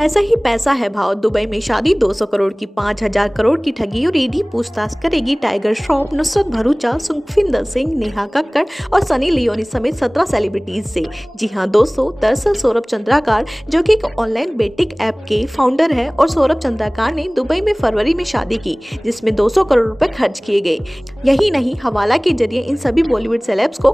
ऐसा ही पैसा है भाव। दुबई में शादी 200 करोड़ की 5000 करोड़ की ठगी और ईडी पूछताछ करेगी। टाइगर श्रॉफ, नुसरत भरूचा, सुखविंदर सिंह, नेहा कक्कड़ और सनी लियोनी समेत 17 सेलिब्रिटीज से। जी हाँ दोस्तों दरअसल सौरभ चंद्राकार, जो कि एक ऑनलाइन बेटिक ऐप के फाउंडर है और सौरभ चंद्राकार ने दुबई में फरवरी में शादी की, जिसमें दो करोड़ रुपए खर्च किए गए। यही नहीं, हवाला के ज़रिए इन सभी बॉलीवुड सेलेब्स को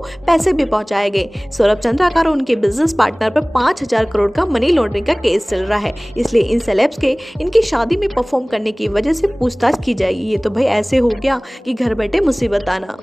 पैसे भी पहुँचाए गए। सौरभ चंद्राकार और उनके बिज़नेस पार्टनर पर पाँच करोड़ का मनी लॉन्ड्रिंग का केस चल रहा है। है इसलिए इन सेलेब्स के, इनकी शादी में परफॉर्म करने की वजह से पूछताछ की जाएगी। ये तो भाई ऐसे हो गया कि घर बैठे मुसीबत आना।